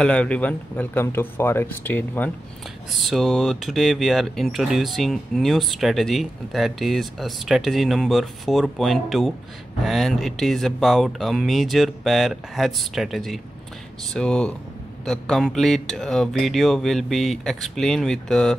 hello everyone. Welcome to forex trade one. So today we are introducing new strategy. That is a strategy number 4.2 and it is about a major pair hedge strategy. So the complete uh, video will be explained with the uh,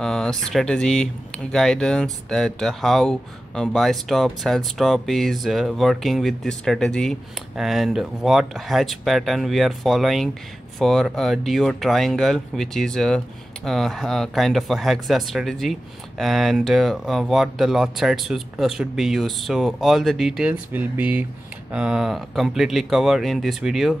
strategy guidance that uh, how uh, buy stop sell stop is uh, working with this strategy and what hedge pattern we are following for a DO triangle which is a uh, kind of a hexa strategy and uh, what the lot size should, should be used. So all the details will be uh, completely covered in this video.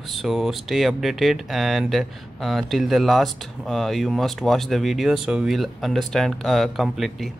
So stay updated and uh, till the last uh, you must watch the video so we'll understand uh, completely.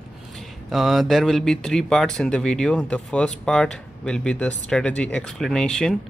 Uh, there will be three parts in the video. The first part will be the strategy explanation.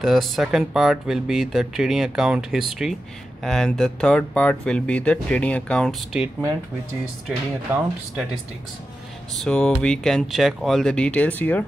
The second part will be the trading account history. And the third part will be the trading account statement which is trading account statistics. So we can check all the details here.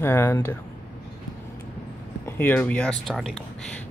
And here we are starting.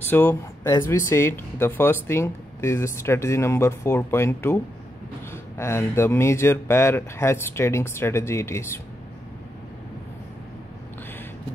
So as we said the first thing is strategy number 4.2 and the major pair hedge trading strategy it is.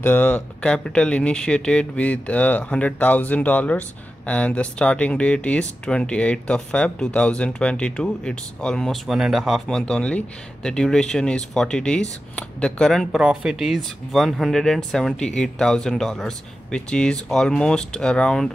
The capital initiated with uh, hundred thousand dollars and the starting date is 28th of Feb 2022 it's almost one and a half month only. The duration is 40 days. The current profit is 178 thousand dollars which is almost around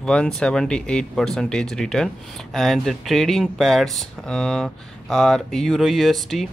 178 percentage return. And the trading pairs uh, are euro usd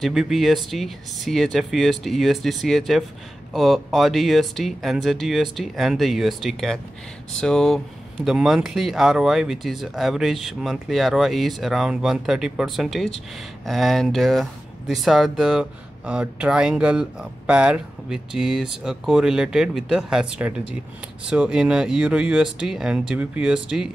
gbp usd chf usd usd chf uh, AUD USD, USD, and the USD CAD. So the monthly ROI, which is average monthly ROI, is around 130 percentage, and uh, these are the uh, triangle uh, pair which is uh, correlated with the hedge strategy so in euro usd and gbp usd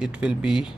it will be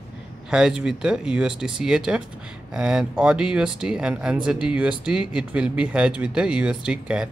hedged with the usd chf and aud usd and nzd usd it will be hedged with the usd cad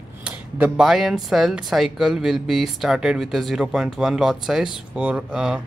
the buy and sell cycle will be started with a 0.1 lot size for uh,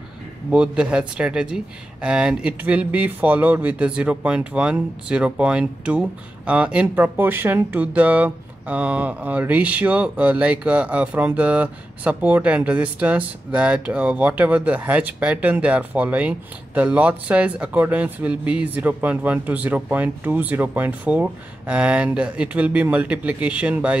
both the hedge strategy and it will be followed with a 0.1 0.2 uh, in proportion to the Uh, ratio uh, like uh, uh, from the support and resistance that whatever the hedge pattern they are following the lot size accordance will be 0.1 to 0.2 0.4 and it will be multiplication by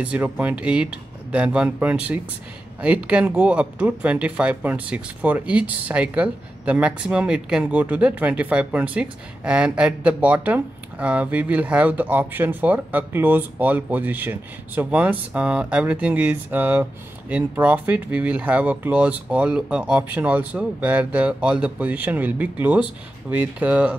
0.8 then 1.6 it can go up to 25.6 for each cycle the maximum it can go to the 25.6 and at the bottom uh, we will have the option for a close all position. So once uh, everything is uh, in profit we will have a close all uh, option also where the all the position will be closed with uh,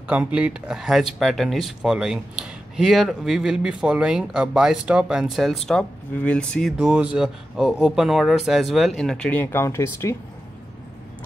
complete hedge pattern is following. Here we will be following a buy stop and sell stop. We will see those uh, open orders as well in a trading account history.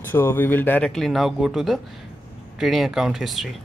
So we will directly now go to the trading account history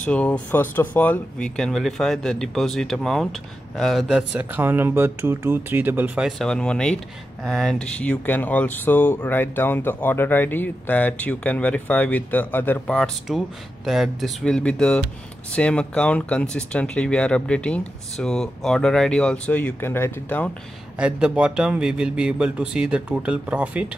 so first of all we can verify the deposit amount. Uh, that's account number 223555718 and you can also write down the order id that you can verify with the other parts too that this will be the same account consistently we are updating. So order id also you can write it down. At the bottom we will be able to see the total profit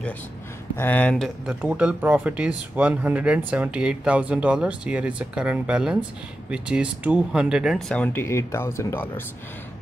yes. And the total profit is $178,000 here is the current balance which is $278,000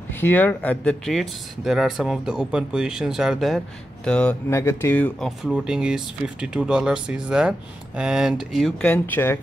here at the trades there are some of the open positions are there. The negative floating is $52 is there. And you can check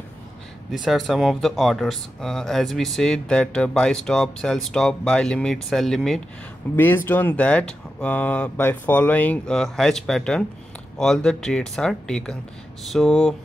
these are some of the orders. Uh, as we said that uh, buy stop sell stop buy limit sell limit. Based on that uh, by following a pattern all the trades are taken. So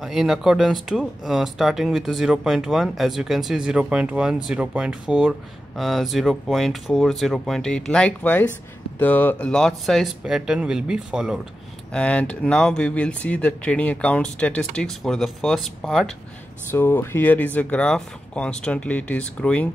uh, in accordance to uh, starting with 0.1 as you can see 0.1 0.4 uh, 0 0.4 0 0.8 likewise the lot size pattern will be followed and now we will see the trading account statistics for the first part. So here is a graph. Constantly it is growing.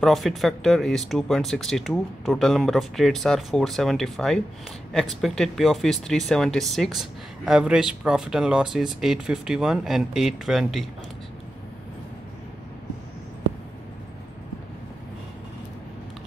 Profit factor is 2.62 total number of trades are 475 expected payoff is 376 average profit and loss is 851 and 820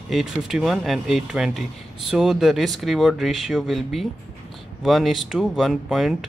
851 and 820 so the risk reward ratio will be 1 is to 1 point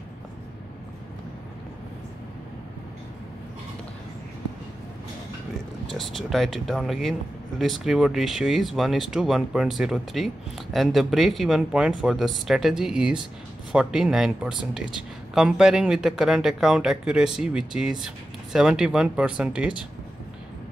just write it down again. Risk reward ratio is 1 is to 1.03 and the break even point for the strategy is 49 percentage. Comparing with the current account accuracy which is 71 percentage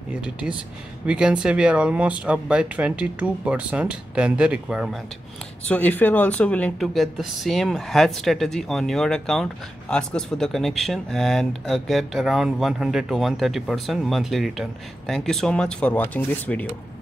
here it is. We can say we are almost up by 22 percent than the requirement. So if you're also willing to get the same hedge strategy on your account ask us for the connection and uh, get around 100 to 130 percent monthly return. Thank you so much for watching this video